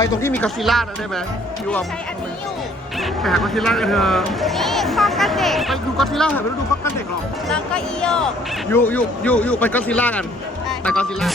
ไปตรงที่มีก็อดซิลล่านะได้ไหมยูอะใช้อันนี้อยู่ ไปหาก็อดซิลล่ากันเถอะนี่ข้อกันเด็ก ไปดูก็อดซิลล่าเถอะไม่ต้องดูพักกันเด็กหรอกแล้วก็อีโยกยูยูยูยูไปก็อดซิลล่ากัน ไปก็อดซิลล่า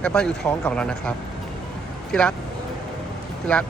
แม่บ้านอยู่ท้องกับเรานะครับ ที่รักที่รัก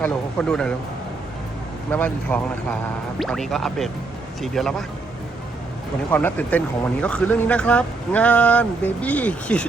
ฮัลโหลคนดูหน่อยเร็วแม่บ้านอยู่ท้องนะครับ ตอนนี้ก็อัปเดตสี่เดือนแล้วปะวันนี้ความน่าตื่นเต้นของวันนี้ก็คือเรื่องนี้นะครับ งาน Baby Kiss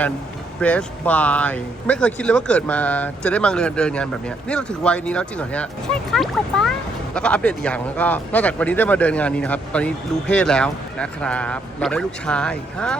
and Breast by ไม่เคยคิดเลยว่าเกิดมาจะได้มาเดินเดินงานแบบเนี้ยนี่เราถึงวัยนี้แล้วจริงเหรอเนี่ยใช่ครับป๊าป้าแล้วก็อัปเดตอีกอย่างแล้วก็นอกจากวันนี้ได้มาเดินงานนี้นะครับ ตอนนี้รู้เพศแล้วนะครับ เราได้ลูกชายฮ่า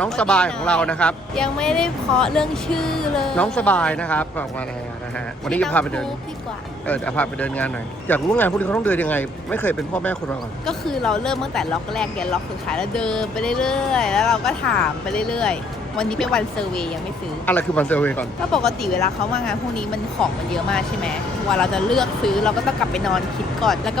น้องสบายของเรานะครับ ยังไม่ได้เพาะเรื่องชื่อเลย น้องสบายนะครับบอกมาแล้วนะฮะวันนี้จะพาไปเดินชื่อองฟุ๊กดีกว่าเออจะพาไปเดินงานหน่อยอยากรู้ว่างานพวกนี้เขาต้องเดินยังไง ไม่เคยเป็นพ่อแม่คนมาก่อนก็คือเราเริ่มตั้งแต่ล็อกแรกยันล็อกสุดท้ายแล้วเดินไปเรื่อยๆ แล้วเราก็ถามไปเรื่อยๆ วันนี้เป็นวันเซอร์เวย์ยังไม่ซื้อ อะไรคือบันเซอร์เวย์ก่อน ก็ปกติเวลาเขามางานพวกนี้มันของมันเยอะมากใช่ไหมว่าเราจะเลือกซื้อเราก็ต้องกลับไปนอนคิดก่อน แล้วก็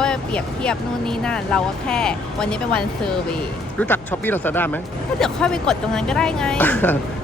ไปเปรียบเทียบนู่นนี่นั่นเราก็แค่ วันนี้เป็นวันเซอร์เวย์รู้จักช้อปปี้ลาซาด้าไหม ก็เดี๋ยวค่อยไปกดตรงนั้นก็ได้ไง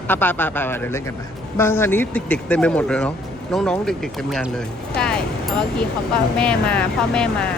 อะไปไปไปไปเดี๋ยวเล่นกันไปมางานนี้เด็กๆเต็มไปหมดเลยเนาะน้องๆ เด็กๆเต็มงานเลย ใช่แล้วบางทีเขาก็แม่มา พ่อแม่มา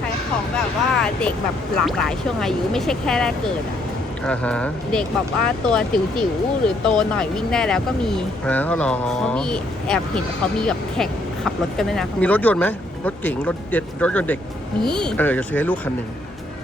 ขายของแบบว่าเด็กแบบหลากหลายช่วงอายุไม่ใช่แค่แรกเกิดอะ อ่าฮะเด็กแบบว่าตัวจิ๋วๆหรือโตหน่อยวิ่งได้แล้วก็มีอ่าเขาหรอเขามีแอบเห็นเขามีแบบแข่งขับรถกันด้วยนะมีรถยนต์ไหมรถเก๋งรถเด็ดรถยนต์เด็กมีเออจะซื้อให้ลูกคันหนึ่ง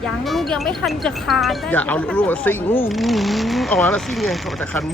ยังลูกยังไม่ทันจะคานได้อย่าเอาลูกมาซิ่งอู้หูออกมาแล้วซิ่งไงเขาจะคัน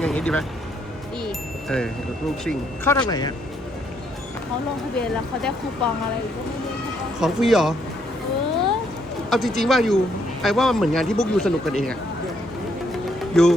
อย่างนี้ดีไหมดีเออลูกซิ่งเข้าทางไหนอะเขาลงทะเบียนแล้วเขาได้คูปองอะไรก็ไม่รู้คูปองของฟรีเหรอ เออ เอาจริงๆว่าอยู่ ไอ้ว่ามันเหมือนงานที่พวกยูสนุกกันเองอะอยู่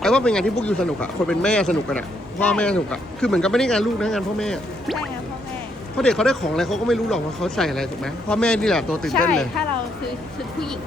ไอ้ว่าเป็นงานที่พวกยูสนุกอะคนเป็นแม่สนุกกันอะพ่อแม่สนุกอะคือเหมือนกับไม่ได้งานลูกนะงานพ่อแม่อะใช่ไงพ่อแม่เพราะเด็กเขาได้ของอะไรเขาก็ไม่รู้หรอกว่าเขาใส่อะไรถูกไหมพ่อแม่นี่แหละตัวตื่นใช่เต้นเลย ถ้าเราซื้อชุดผู้หญิง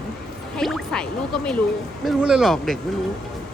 ให้ลูกใส่ลูกก็ไม่รู้ ไม่รู้เลยหรอกเด็กไม่รู้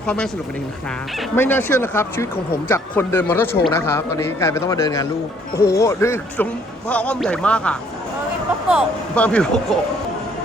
พ่อแม่สนุกกันเองนะครับไม่น่าเชื่อนะครับ ชีวิตของผมจากคนเดินมอเตอร์โชว์นะครับ ตอนนี้กลายเป็นต้องมาเดินงานลูก โอ้โหด้วยทรงพ่ออ้อมใหญ่มากอะเออวินโปโกะมาพิวโกะ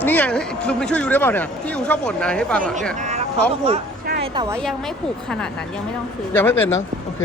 นี่ไงเฮ้ยลุงไม่ช่วยอยู่ได้เปล่าเนี่ยที่อยู่ชอบบ่นนายให้ฟังอะเนี่ยท้องผูกใช่ แต่ว่ายังไม่ผูกขนาดนั้นยังไม่ต้องซื้อยังไม่เป็นนะ โอเค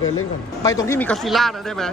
เดินเล่นก่อน ไปตรงที่มีก็อดซิลล่านะได้ไหม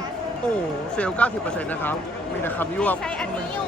โอ้เซลล์90%นะครับมีแต่คำยั่วใช้อันนี้อยู่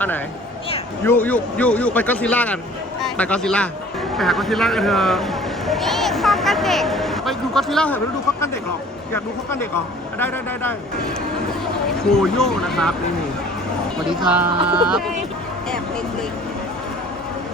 อันไหนเนี่ยยูยูยูยูไปก็อดซิลล่ากันไปก็อดซิลล่าไปหาก็อดซิลล่ากันเถอะนี่ข้อกันเด็กไปดูก็อดซิลล่าเถอะไม่ต้องดูข้อกันเด็กหรอกอยากดูข้อกันเด็กเหรอได้ได้ได้ได้โคโย่นะครับนี่สวัสดีครับแอบเล็ง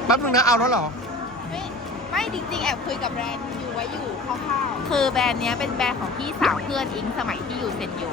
แป๊บนึงนะเอาแล้วเหรอ ๆไม่ไม่จริงๆ แอบคุยกับแบรนด์อยู่ไว้อยู่คร่าวๆคือแบรนด์เนี้ยเป็นแบรนด์ของพี่สาวเพื่อนอิงสมัยที่อยู่เซนโย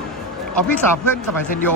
เอาพี่สาวเพื่อนสมัยเซนโย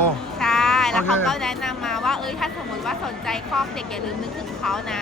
ใช่แล้วเขาโอเค ก็แนะนำมาว่าเอ้ยถ้าสมมติว่าสนใจครอบเด็กอย่าลืมนึกถึงเขานะ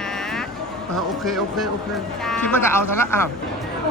อ่าโอเคโอเคโอเคจ้า คิดว่าจะเอาซะละอ้าว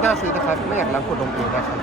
น่าซื้อนะครับ ไม่อยากรับกดลงเองนะครับ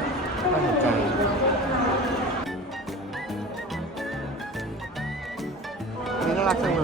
น่าสนใจอันนี้น่ารักจังเล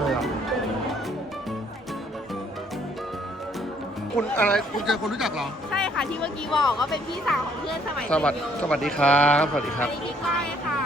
คุณอะไรคุณเจอคนรู้จักเหรอ ใช่ค่ะที่เมื่อกี้บอกว่าเป็นพี่สาวของเพื่อนสมัยสวัสเซดีนโยสวัสดีครับ สวัสดีคอัรันบนี้พี่ก้อยค่ะ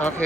โอเค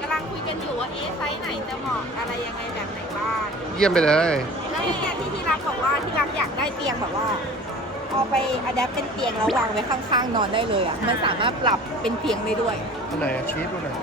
กำลังคุยกันอยู่ว่าเอ๊ะไซส์ไหนจะเหมาะอะไรยังไงแบบไหนบ้างเยี่ยมไปเลย แล้วนี่ไงที่ที่รักบอกว่าที่รักอยากได้เตียงแบบว่าเอาไปอัดแอปเป็นเตียงแล้ววางไว้ข้างๆนอนได้เลยอะมันสามารถปรับเป็นเตียงได้ด้วย อันไหนอะชี้ดูหน่อย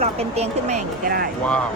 ปรับเป็นเตียงขึ้นมาอย่างนี้ก็ได้ ว้าว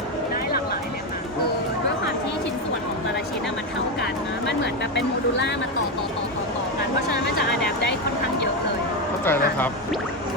มันเหมือนแบบเป็นโมดูล่ามาต่อต่อต่อต่อต่อกัน เพราะฉะนั้นมันจะอัดแอปได้ค่อนข้างเยอะเลย เข้าใจแล้วครับ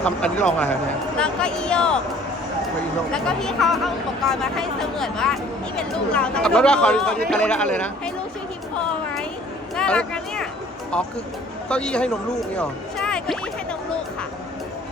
ทำอันนี้ลองอะไรครับเนี่ยแล้วก็อีโยก ไม่ลองแล้วก็พี่เขาเอาอุปกรณ์มาให้เสมือนว่านี่เป็นลูกเราต้องขับรถว่าขอขออะไรนะอะไรนะ ให้ลูกชื่อฮิปโปไว้น่ารักกันเนี่ย อ๋อคือเก้าอี้ให้นมลูกนี่หรอใช่เก็อี้ให้นมลูกค่ะ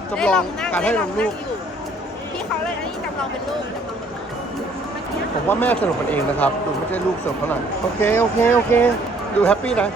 จำลองการให้นมลูก ได้องนั่งอยู่พี่เขาเลยอันนี้จำลองเป็นลูกผมว่าแม่สนุกกันเองนะครับดูไม่ใช่ลูกเสิร์ฟเท่าไหร่โอเค โอเค โอเค ดูแฮปปี้นะ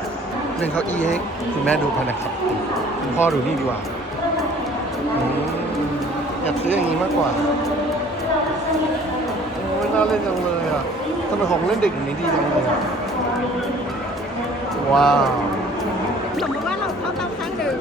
เล่นเก้าอี้ให้คุณแม่ดูภายนะครับคุณพ่อดูนี่ดีกว่าอืมอยากซื้ออย่างนี้มากกว่าโอ้ยน่าเล่นจังเลยอะทำไมของเล่นเด็กอย่างนี้ดีจังเลยอะว้าวสมมติว่าเราเข้าเต้าข้างหนึ่ง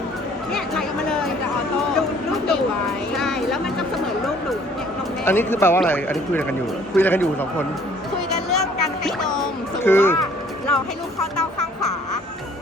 เนี่ยไหลออกมาเลยจะออโต้ดูดลูกดูดไว้ใช่แล้วมันก็เสมือนลูกดูดเนี่ยนมแดงอันนี้คือแปลว่าอะไร อันนี้คุยอะไรกันอยู่ คุยอะไรกันอยู่สองคน คุยกันเรื่องการให้นมสมมคืติอว่าเราให้ลูกเข้า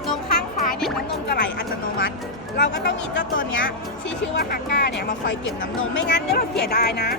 เต้าข้างขวานมข้างขเนี่ยน้ำนมจะไหลอัตโนมัติ เราก็ต้องมีเจ้าตัวเนี้ยที่ชื่อว่าฮักก้าเนี่ยมาคอยเก็บน้ำนมไม่งั้นเดี๋ยวเราเสียดายนะ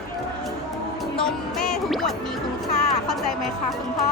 นมแม่ทุกหยดมีคุณค่าเข้าใจไหมคะคุณพ่อ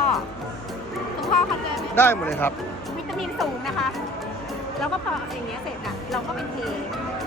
คุณพ่อเข้าใจไหมได้หมดเลยครับ วิตามินสูงนะคะ แล้วก็พออย่างเงี้ยเสร็จอะเราก็เป็นเท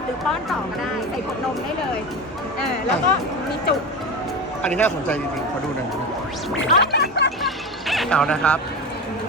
หรือป้อนต่อก็ได้ใส่ขวดนมได้เลยอ่าแล้วก็มีจุกอันนี้น่าสนใจจริงๆขอดูหน่อยนะเอานะครับ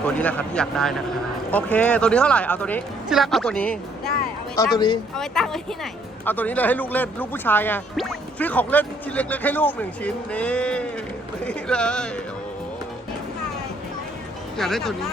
ตัวนี้แหละครับที่อยากได้นะครับโอเค ตัวนี้เท่าไหร่เอาตัวนี้ที่รักเอาตัวนี้ ได้เอาไว้เอาตัวนี้ เอาไว้ตั้งไว้ที่ไหนเอาตัวนี้เลยให้ลูกเล่นลูกผู้ชายไงซื้อของเล่นชิ้นเล็กๆให้ลูกหนึ่งชิ้นนี่นี่เลยโอ้อยากได้ตัวนี้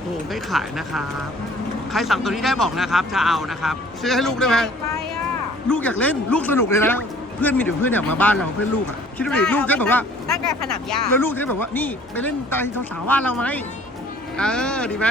โอ้ไม่ขายนะครับใครสั่งตัวนี้ได้บอกนะครับ จะเอานะครับ ซื้อให้ลูกได้ไหมไปอะลูกอยากเล่นลูกสนุกเลยนะ เพื่อนมีเดี๋ยวเพื่อนอยากมาบ้านเราเพื่อนลูกอะคิดดูดิลูกจะแบบว่า ตั้งแต่ขนาดยาแล้วลูกจะแบบว่านี่ไปเล่นตาสาวๆว่านเราไหมเออดีไหม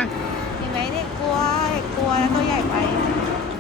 เห็นไหมเด็กกลัวเด็กกลัวแล้วตัวใหญ่ไป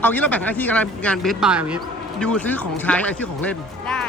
เอางี้เราแบ่งหน้าที่กันอะไรงานเบสบายอย่างงี้ดูซื้อของใช้ไอ้ซื้อของเล่น ได้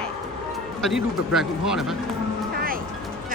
อันนี้ดูแบบแบรนด์คุณพ่อหน่อยปะใช่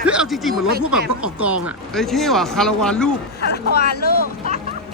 เฮ้ยเอาจริงๆเหมือนรถพวกแบบประกอบกองอะเอ้ยเท่ว่ะคาราวานลูกคาราวานลูก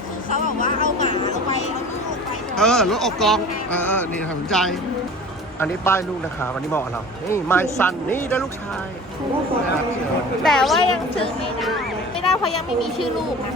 คือเขาบอกว่าเอาหมาเอาไปเอาลูกเอาไป เออรถออกกองเออเออนี่น่าสนใจ อันนี้ป้ายลูกนะครับอันนี้เหมาะกับเรา นี่ไมซันนี่ได้ลูกชายน่ารักเชียวแต่ว่ายังซื้อไม่ได้ ไม่ได้เพราะยังไม่มีชื่อลูกนะ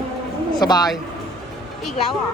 สบาย อีกแล้วเหรอ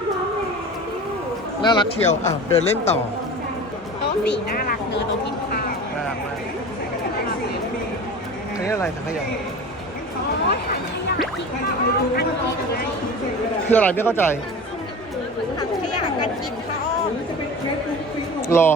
น่ารักเชียวอะเดินเล่นต่อโต๊ะสีน่ารักเนื้อะโต๊ะกินข้าวน่ารักมากอันนี้อะไรถังขยะโอ้ยถังขยะกินข้าวอันนี้ไงคืออะไรไม่เข้าใจถังขยะกันกินข้าวอ้อมรอ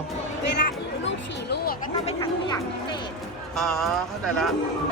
อ่าเข้าใจละ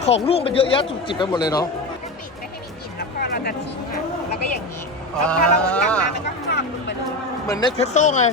ของลูกมันเยอะแยะจุกจิบไปหมดเลยเนาะก็ปิดไม่ให้มีกลิ่นแล้วพอเราจะทิ้งอะเราก็อย่างนี้แล้วพอเรากลับมามันก็คาบลงไปเลย เหมือนเนสเพรสโซ่ไง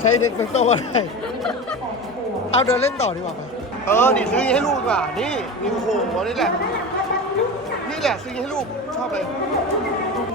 ใช้เนสเพรสโซ่อะไร เอาเดินเล่นต่อดีกว่าไปเออนี่ซื้อให้ลูกดีกว่านี่นี่โอ้โหนี่แหละ นี่แหละซื้อให้ลูกชอบเลย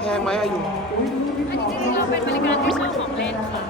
แพงไหมอายุอันนี้จริงๆเราเป็นบริการที่เช่าของเล่นค่ะ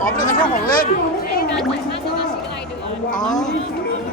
อ๋อเป็นกระเช่าของเล่นเช่นการจ่ายค่าสมาชิกรายเดือนอ๋อ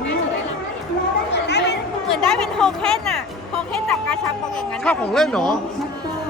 แม่จะได้รับเงิน ได้เป็นเหมื อนได้เป็นโทเค็นอะโทเค็นจากกาชาปองอย่างนั้นเช่าของเล่นเหรอ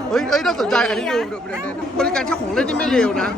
เฮ้ยเอ้ยน่าสนใจอันนี้ดูดูดูดูบริการเช่าของเล่นนี่ไม่เลวนะ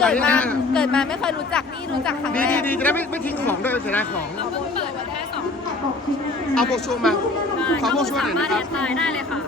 เกิดมาเกิดมาไม่เคยรู้จักนี่รู้จักครั้งดีแรดีกดีจะได้ไม่ไม่ทิ้งของด้วยเสียดายของ เราเพิ่งเปิดมาแค่สองเอาโบรชัวร์มาขอโบรก็ชัวร์หน่อยสานะมารถคแอรับดไลน์ได้เลยค่ะ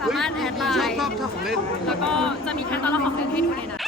สามารถแอดไลชอบน์ชอบชอบของเล่นแล้วก็จะมีแคตตาล็อกของเล่นให้ดูในนั้น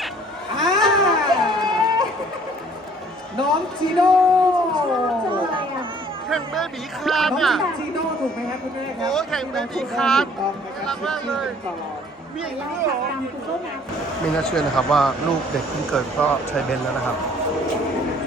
น้องจีโน่ แข่งเบบีคานอะ จีโน่ถูกไหมครับคุณแม่ครับโอ้ยแข่งเบบีคานน่ารักมากเลยมีอย่างนี้ด้วยเหรอ ไม่น่าเชื่อนะครับว่าลูกเด็กเพิ่งเกิดก็ใช้เบนซ์แล้วนะครับ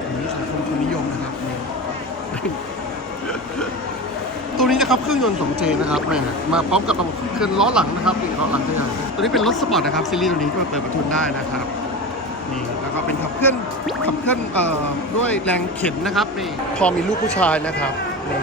อันนี้สังคมคนนิยมนะครับนี่ ตัวนี้นะครับเครื่องยนต์สมเจนนะครับแหม่มาพร้อมกับระบบเครื่องล้อหลังนะครับนี่ล้อหลังตัวอย่างตัวนี้เป็นรถสปอร์ตนะครับซีรีส์ตัวนี้ที่มาเปิดประทุนได้นะครับ นี่แล้วก็เป็นขับเคลื่อนขับเคลื่อนเอ่อด้วยแรงเข็นนะครับนี่พอมีลูกผู้ชายนะครับนี่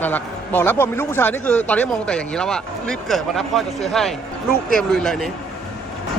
น่ารักบอกแล้วพอมีลูกผู้ชายนี่คือ ตอนนี้มองแต่อย่างนี้แล้วอะรีบเกิดมานะพ่อจะซื้อให้ ลูกเตรียมลุยเลยนี่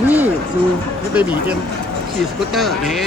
นี่ดูนี่เบบีเตรียมขี่สกูตเตอร์นี่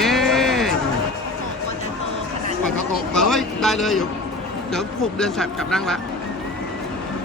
วันนั้นโตขนาดปล่อยเขาโตมาเฮ้ยได้เลยเดี๋ยวเดี๋ยวหกเดือนแสบกลับนั่งละ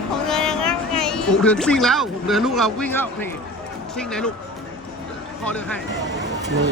ของเงินยังนั่งไงหกเดือนซิ่งแล้วหกเดือนลูกเราวิ่งแล้วนี่ซิ่งไหนลูกพ่อเลือกให้ นี่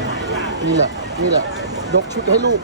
นี่แหละ นี่แหละ ยกชุดให้ลูก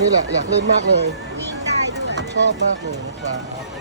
นี่แหละ อยากเล่นมากเลยวิ่งได้ด้วยชอบมากเลยนะครับ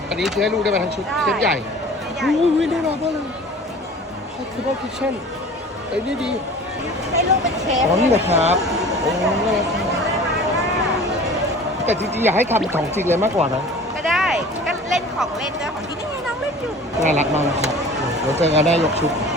อันนี้ซื้อให้ลูกได้มาทั้งชุดได้เซ็ตใหญ่ใหญ่อุ้ยน่ารักมากเลยคิดว่าคิทเช่นไอ้นี่ดีให้ลูกเป็นเชฟอ๋อนี่แหละครับโอ้น่ารักจังแต่จริงๆอยากให้ทำของจริงเลยมากกว่านะก็ได้ ก็เล่นของเล่นด้วยของที่นี่ไงน้องเล่นอยู่น่ารักมากนะครับเดี๋ยวเจอกันได้ยกชุดอันนี้เคย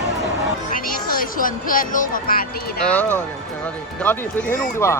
ชวนเพื่อนลูกมาปาร์ตี้เอนะอเดี๋ยวเจอกันดิเดี๋ยวเอาดิซื้อให้ลูกดีกว่า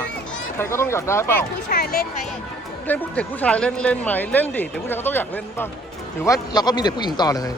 ใครก็ต้องอยากได้เปแต่ล่าผู้ชายเล่นไหมอย่างนี้เล่นพวกเด็กผู้ชายเล่นเล่นไหมเล่นดิเด็กผู้ชายก็ต้องอยากเล่นป่ะหรือว่าเราก็มีเด็กผู้หญิงต่อเลย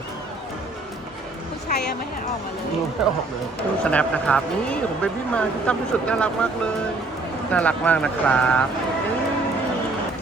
ผู้ชายยังไม่ให้ออกมาเลย ไม่ออกเลยสแนปนะครับ นี่ผมเป็นพี่มาที่ตั้มที่สุดน่ารักมากเลย น่ารักมากนะครับอืม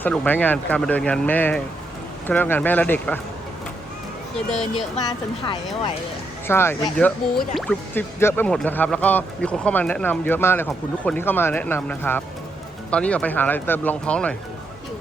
สนุกไหมงานการมาเดินงานแม่ก็เรียกว่างานแม่และเด็กปะคือเดินเยอะมากจนถ่ายไม่ไหวเลย ใช่มันเยอะแวบูธอะจุบจิบเยอะไปหมดนะครับ แล้วก็มีคนเข้ามาแนะนำเยอะมากเลยขอบคุณทุกคนที่เข้ามาแนะนำนะครับ ตอนนี้อยากไปหาอะไรเติมรองท้องหน่อยอยู่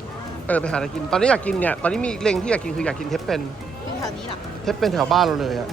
เออไปหาอะไรกิน ตอนนี้อยากกินเนี่ย ตอนนี้มีเล็งที่อยากกินคืออยากกินเทปเป็น อยู่แถวนี้เหรอเทปเป็นแถวบ้านเราเลยอะ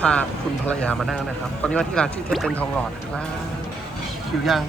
พาคุณภรรยามานั่งนะครับ ตอนนี้มาที่ร้านที่เต็นทองหล่อนะครับหิวยัง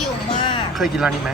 หิวมาก เคยกินร้านนี้ไหม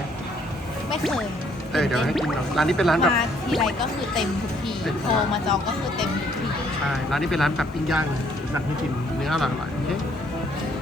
ไม่เคยเออเดี๋ยวให้กินหน่อยร้านนี้เป็นร้านแบบ มาทีไรก็คือเต็มทุกที เต็มโทรมาจองก็คือเต็มทุกทีใช่ร้านนี้เป็นร้านแบบปิ้งย่างหนักให้กินเนื้ออร่อยๆโอเค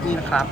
นี่นะครับ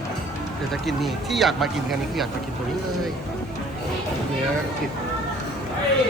เดี๋ยวจะกินนี่ที่อยากมากินกันนี่คืออยากมากินตัวนี้เลยเนื้อติด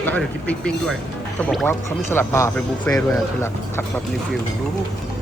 แล้วก็เดี๋ยวกินปิ้งๆด้วยจะบอกว่าเขามีสลัดบาร์เป็นบุฟเฟ่ต์ด้วยอะที่รักผัดแบบรีฟิลดู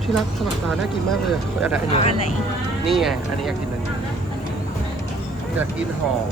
ที่รักสลัดบาร์น่ากินมากเลยอะเขาอยากได้อันนี้อันไหนนี่ไงอันนี้อยากกินอันนี้อยากกินหอม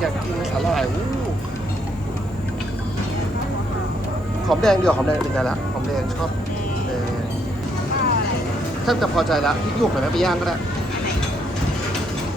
อยากกินสาหร่ายวู้หอมแดงเดียวาหอมแดงเป็นไงละหอมแดงชอบแดง แทบจะพอใจละพี่หยวกหน่อยนะไปย่างก็ได้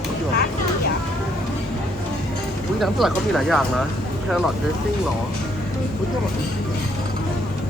พี่หยวกพาทีอะอุ้ยน้ำสลัดเขามีหลายอย่างนะแครอทเดรสซิ่งหรออุ้ยแครอทเดรสซิ่ง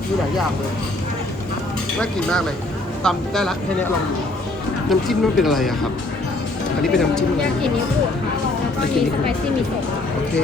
มีหลายอย่างเลยน่ากินมากเลยตำได้ละแค่นี้ลองดูน้ำจิ้มนั่นเป็นอะไรอะครับ อันนี้เป็นน้ำจิ้มอะไรยากินิคุค่ะแล้วก็มีสไปซี่มิโซะโอเค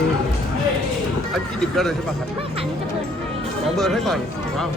อันนี้ดิบได้เลยใช่ปะครับไม่ค่ะนี่จะเปิดให้ขอเบอร์ให้ก่อนว้าว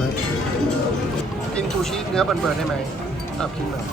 มากกินซูชิเนื้อเบิร์นๆได้ไหมอะกินหน่อย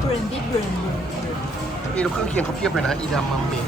เบรนดี้เบรนนี่เราเครื่องเคียงเขาเพียบเลยนะ อีดามัมเมะ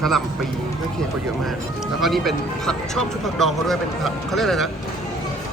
กระหล่ำปีเครื่องเคียงเขาเยอะมาก แล้วก็นี่เป็นผักชอบชุบผักดองเขาด้วยเป็นผักเขาเรียกอะไรนะ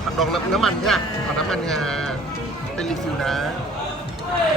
ผักดองน้ำน้ำมันใช่ไหมผักน้ำมันงาเป็นรีฟิลนะ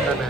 ได้ไหม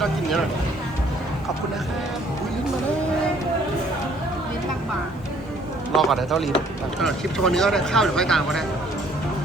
ก็กินเนี้ยหน่อยขอบคุณนะครับอุ้ยลิ้นมาแล้วลิ้นบาง รอก่อนนะเจ้าลิ้นเออคลิปโชว์เนื้อได้ข้าวเดี๋ยวค่อยตามก็ได้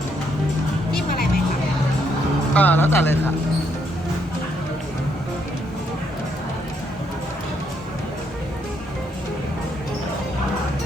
ๆจิ้มอะไรไหมคะอ่าแล้วแต่เลยค่ะ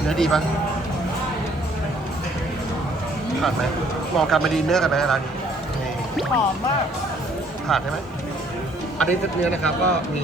เนื้อดีปะขาดไหมมองการมาดีเนื้อกันไหมร้านนี้นี่หอมมากขาดใช่ไหมอันนี้เนื้อนะครับก็มี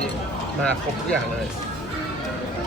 มาครบทุกอย่างเลย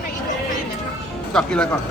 ใครอีกคนใครไหมคะอยากกินอะไรก่อน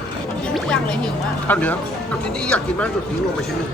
กินทุกอย่างเลยหิวมากเอาเนื้อเอาที่นี่อยากกินมากสุดทิ้งลงไปชิ้นหนึ่ง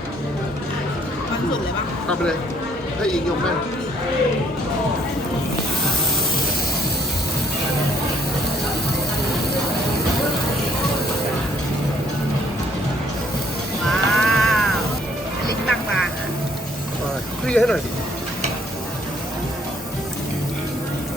มันสุดเลยปะเอาไปเลยให้อิงยกให้ว้าวลิ้นบางๆอะเออคลี่ให้หน่อยดิ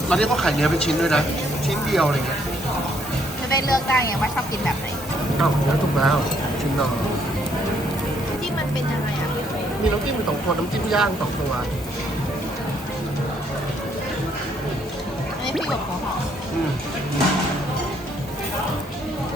ร้านนี้เขาขายเนื้อเป็นชิ้นด้วยนะ ชิ้นเดียวอะไรเงี้ยจะได้เลือกได้ไงว่าชอบกินแบบไหน อ้าวเนื้อถูกแล้วชิ้นนอจิ้มมันเป็นยังไงอะมีน้ำจิ้มอยู่สองตัวน้ำจิ้มย่างสองตัวอันนี้พี่แบบหัวหอมอืม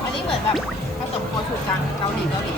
อันนี้เหมือนแบบผสมโคชูจังเกาหลีเกาหลี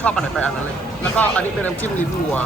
ชอบอันไหนไปอันนั้นเลย แล้วก็อันนี้เป็นน้ำจิ้มลิ้นวัว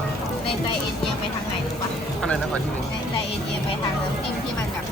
ในใจเอ็นเอียงไปทางไหนหรือปะอะไรนะก่อนที่หนึ่งในใจเอ็นเอียงไปทางน้ำจิ้มที่มันแบบ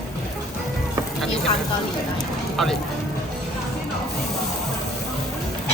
อันมีนี้คใช่วามไหมเกาหลีหน่อยเอาดิ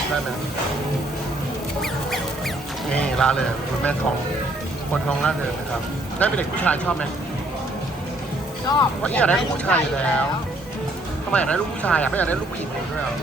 ได้ไหมนี่ร้านเลยคุณแม่ของคนท้องร้านเลยนะครับ ได้เป็นเด็กผู้ชายชอบไหมชอบเพราะอยากได้ผู้ชายอยู่แล้วทำไมอยากได้ลูกผู้ชายอะไม่อยากได้ลูกผู้หญิงเลยด้วยเหรอ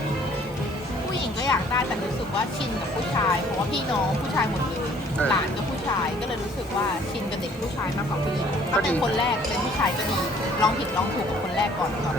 ผู้หญิงก็อยากได้แต่รู้สึกว่าชินกับผู้ชายเพราะว่าพี่น้องผู้ชายหมดเลยหลานก็ผู้ชายก็เลยรู้สึกว่าชินกับเด็กผู้ชายมากกว่าผู้หญิงถ้าเป็นคนแรกเป็นผู้ชายก็ดีลองผิดลองถูกกับคนแรกก่อนก่อน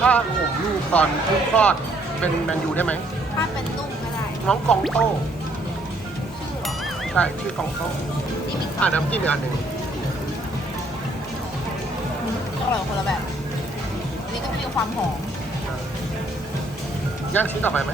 ถ้าผมลูกตอนลูกคลอดเป็นแมนยูได้ไหมถ้าเป็ นนุ่มก็ได้น้องกองโต้ชื่อเหรอใช่ชื่อกองโต้ที่มีอ่าน้ำจิ้มอีกอันหนึ่งอร่อยคนละแบบ อันนี้ก็มีความหอม ย่างชิ้นต่อไปไหม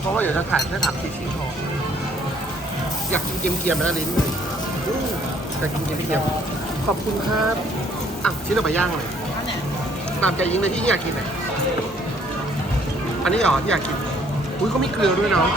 เพราะว่าเดี๋ยวจะถ่ายแค่ถามสี่ชิ้นพออยากกินเกียมๆไปแล้วลิ้นอู้อยากกินเกียมๆขอบคุณครับอะชิ้นต่อไปย่างเลยอันเนี้ยตามใจยิงเลยที่อยากกินไหนอันนี้เหรอที่อยากกิน อุ้ยเขามีเกลือด้วยเนาะ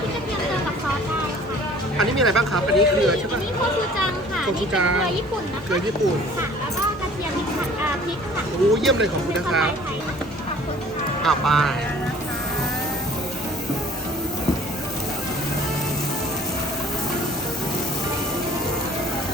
ที่จะเพียงเติมกับซอสได้ค่ะอันนี้มีอะไรบ้างครับ อันนี้เกลือใช่ปะนี่โคชูจังค่ะโคชูจังนี่เป็นเกลือญี่ปุ่นนะเกลืคะอญี่ปุ่นค่ะแล้วก็กระเทียมค่ะอ่าพริกค่ะโอ้เยี่ยมเลยขอบคุณนะครับไทยค่ะขอบคุณค่ะ อะไป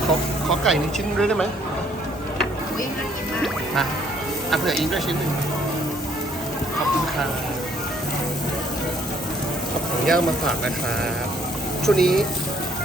ขอขอไก่หนึ่งชิ้นด้วยได้ไหมอุ้ยน่ากินมากอะอะเผื่ออิงด้วยชิ้นหนึ่งขอบคุณครับ ขอของย่างมาฝากนะครับช่วงนี้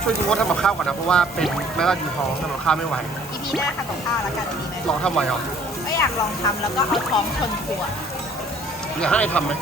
ช่วยจริงว่าทำกับข้าวก่อนนะเพราะว่าเป็นแม่บ้านอยู่ท้องทำกับข้าวไม่ไหวอีพีหน้าทำกับข้าวแล้วกันดีไหมลองทำไหวเหรอก็อยากลองทำแล้วก็เอาท้องชนขวดอยากให้ไอ้ทำไหม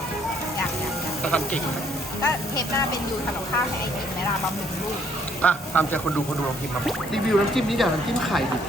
อยากอยากอยากแต่ทำเก่งไหมก็เทปหน้าเป็นยูทำกับข้าวให้ไอกินไหมล่ะบำรุงลูกอะตามใจคนดูคนดูลองกินมารีวิวน้ำจิ้มนี้อย่างน้ำจิ้มไข่ดิบ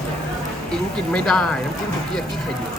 อิงกินไม่ได้น้ำจิ้มสุกี้ยากี้ไข่ดิบ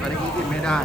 อันนี้อิงกินไม่ได้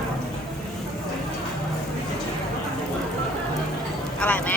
อร่อยไหม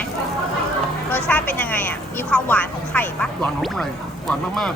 รสชาติเป็นยังไงอะ มีความหวานของไข่ปะหวานของไข่หวานมาก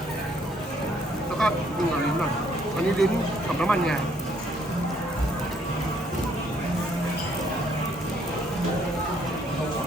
ๆ แล้วก็ดูกับลิ้นหน่อยอันนี้ลิ้นกับน้ำมันไง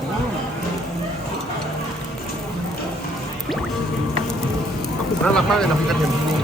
อืมกระปุกน่ารักมากเลยนะพี่กระเทียมที่นี่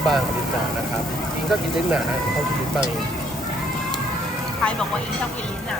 นี้เป็นคอมโบลิ้นบางกับลิ้นหนานะครับอิงก็กินลิ้นหนาเขากินลิ้นบางเองใครบอกว่าอีชอบกินลิ้นหนา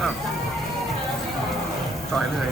อ้าวจอยเลย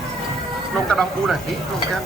ลงกระดองปูหน่อยสิลงแก้ม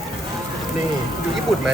นี่อยู่ญี่ปุ่นไหม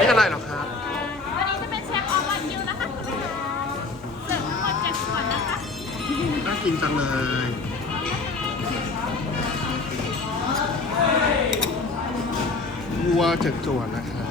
นี่อะไรเหรอครับ วันนี้จะเป็นเชฟออฟวากิวนะคะคุณลูกค้าเสิร์ฟทั้งหมดเจ็ดส่วนนะคะน่ากินจังเลยวัวเจ็ดจวนนะครั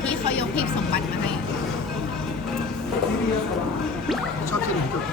บเหมือนพี่เขายกทีมสมบัติมาให้ชอบชิ้นไหนสุด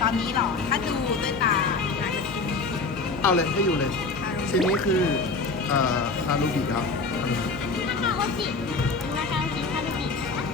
ตอนนี้เหรอ ถ้าดูด้วยตาอาจจะกินเอาเลยให้อยู่เลยทารุชิ้นนี้คือเอ่อซาลูบิครับนาคาโอจินาคาโอจิคารุบินะคะ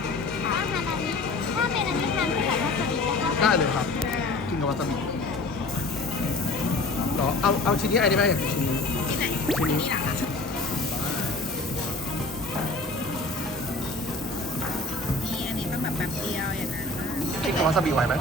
ถ้าทานอันนี้ถ้าเป็นอันนี้ทานคู่กับวาซาบินะคะได้เลยครับ กินกับวาซาบิเหรอเอาเอาชิ้นนี้ไอ้ได้ไหมชิ้นนี้ที่ไหนชิ้นนี้นี่เหรอคะ แบบแป๊บเดียวอย่างนั้นมากกินกับวาซาบิไหวไหม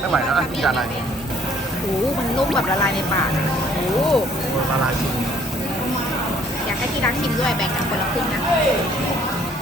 ไม่ไหวนะอะกินกับอะไรโอ้โหมันนุ่มแบบละลายในปากอะโอ้โหละลายชิ้นอยากให้ที่ร้านชิมด้วยแบ่งกันคนละครึ่งนะ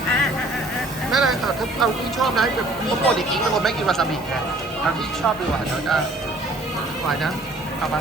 อ่าอ่าอ่าอ่าไม่เป็นไรแต่ถ้าเอาที่ชอบนะแบบปกติกินเป็นคนไม่กินวาซาบิไงเอาที่ชอบดีกว่าเดี๋ยวจะไหวนะเอามา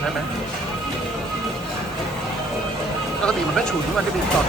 ได้ไหมวาซาบิมันไม่ฉุนมันจะมีสด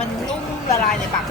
มันนุ่ม ละลายในปาก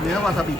เนื้อวาซาบิ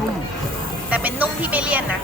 นุ่มแต่เป็นนุ่มที่ไม่เลี่ยนนะ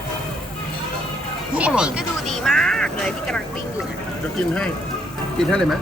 นุ่มชิ้อนร่อยนี้ก็ดูดีมากเลยที่กำลังปิ้งอยู่นะเดี๋ยวกินให้ กินให้เลยไหม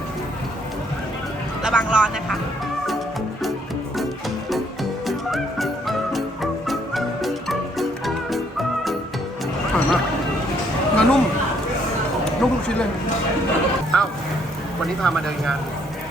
วันนี้พามาเดินงาน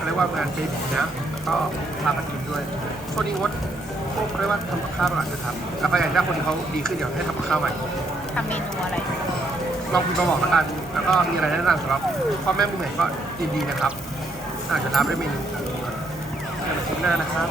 เรียกว่างานเบบีนะแล้วก็พามากินด้วยช่วงนี้งดพวกเรียกว่าทำกับข้าวหลังจะทำแล้วใครอยากได้คนที่เขาดีขึ้นเดี๋ยวให้ทำกับข้าวใหม่ทำเมนูอะไรลองพิมพ์มาบอกแล้วกัน แล้วก็มีอะไรแนะนำสำหรับพ่อแม่มือใหม่ก็ยินดีนะครับอาจจะรับได้เมนูเดี๋ยวคลิปหน้านะครับ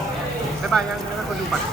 บ๊ายบายยังนะคนดูบัตร